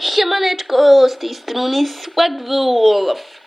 Siemaneczko, z tej strony Swagwolf.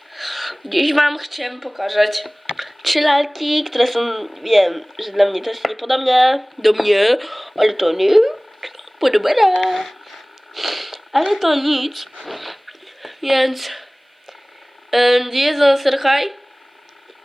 Dziś wam chciałem pokazać trzy lalki, które są, wiem, że dla mnie to jest niepodobne do mnie, ale to nie podoba. Ale to nic. Więc jedzą serhaj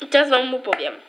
i teraz wam opowiem.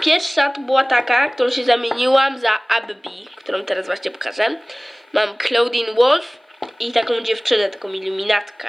Pierwsza to była taka, którą się zamieniłam za Abby, którą teraz właśnie pokażę. Mam Claudine Wolf i taką dziewczynę, taką iluminatkę.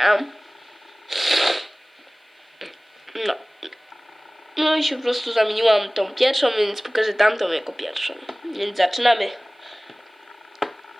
No. No i się po prostu zamieniłam tą pierwszą, więc pokażę tamtą jako pierwszą. Więc zaczynamy.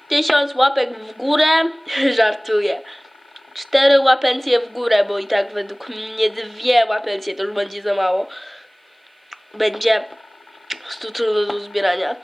Tysiąc łapek w górę. Żartuję. Cztery łapencje w górę, bo i tak według mnie dwie łapencje to już będzie za mało. Będzie po prostu trudno do zbierania.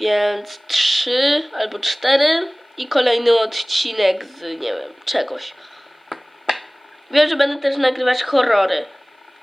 Więc trzy albo cztery i kolejny odcinek z nie wiem, czegoś. Wiem, że będę też nagrywać horrory.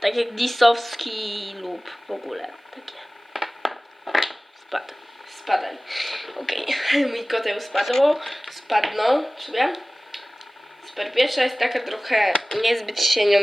Tak jak Disowski lub w ogóle takie. Spadł. Spadaj. Okej. Mój koteł spadł. Spadną sobie. Super. Pierwsza jest taka trochę niezbyt się nią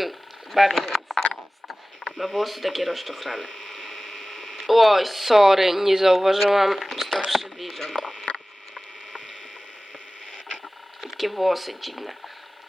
bawię. Więc ma włosy takie rozczochrane. Oj, sorry, nie zauważyłam. To przybliżam. Takie włosy dziwne.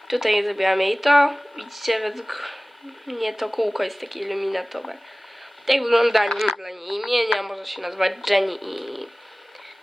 Tutaj zrobiłam jej to. Widzicie, według mnie to kółko jest takie iluminatowe. Tak wygląda, nie dla niej imienia, może się nazywać Jenny i,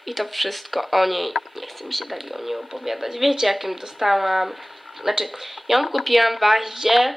i to wszystko o niej. Nie chcę mi się dalej o niej opowiadać. Wiecie, jakim dostałam. Znaczy, ją kupiłam w Aździe.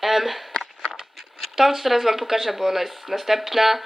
Em, to, co teraz wam pokażę, bo ona jest następna.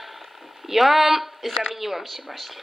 Ją zamieniłam się właśnie.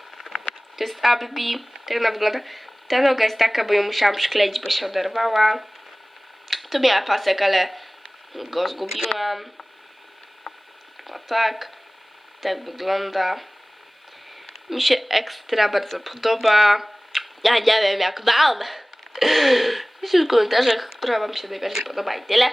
To jest Abby. Tak ona wygląda. Ta noga jest taka, bo ją musiałam przykleić, bo się oderwała. Tu miała pasek, ale go zgubiłam. A tak. Tak wygląda. Mi się ekstra bardzo podoba. Ja nie wiem jak wam. Piszcie w komentarzach, która wam się najbardziej podoba i tyle.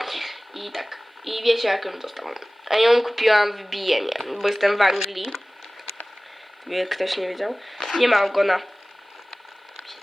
I tak. I wiecie jak ją dostałam. A ją kupiłam w Bijenie, bo jestem w Anglii. Gdyby ktoś nie wiedział. Nie ma ogona.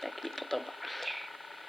Tak nie podoba.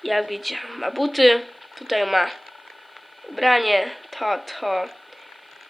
Jak widzicie, ma buty. Tutaj ma ubranie. To, to.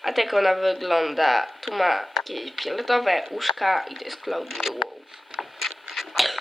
A tak ona wygląda. Tu ma jakieś fioletowe uszka i to jest Claudine Wolf.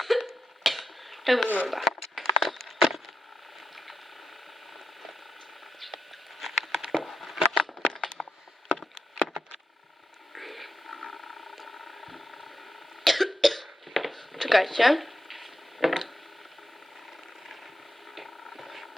tak wygląda. Czekajcie.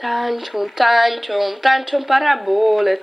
Tańczą, tańczą, tańczą parabole.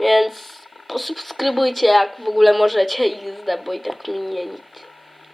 Więc posubskrybujcie jak w ogóle możecie zda, bo i tak mnie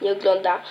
nie ogląda.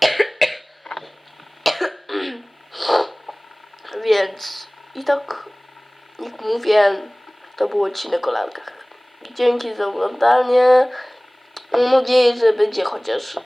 Więc i tak jak mówię, to był odcinek o lalkach. Dzięki za oglądanie. Mam nadzieję, że będzie chociaż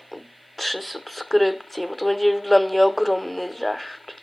trzy subskrypcje, bo to będzie już dla mnie ogromny zaszczyt.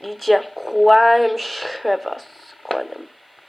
I kłaniam się was. Kłaniam.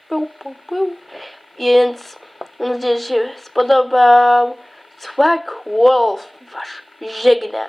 Pył, pył, pył. Więc mam nadzieję, że się spodobał. Swag Wolf wasz żegna.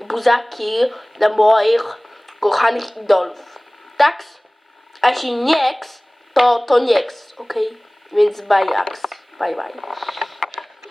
Buzaki dla moich kochanych idolów. Tak? A jeśli nie, to to nie, okej? Więc bye, Ax. Bye, bye.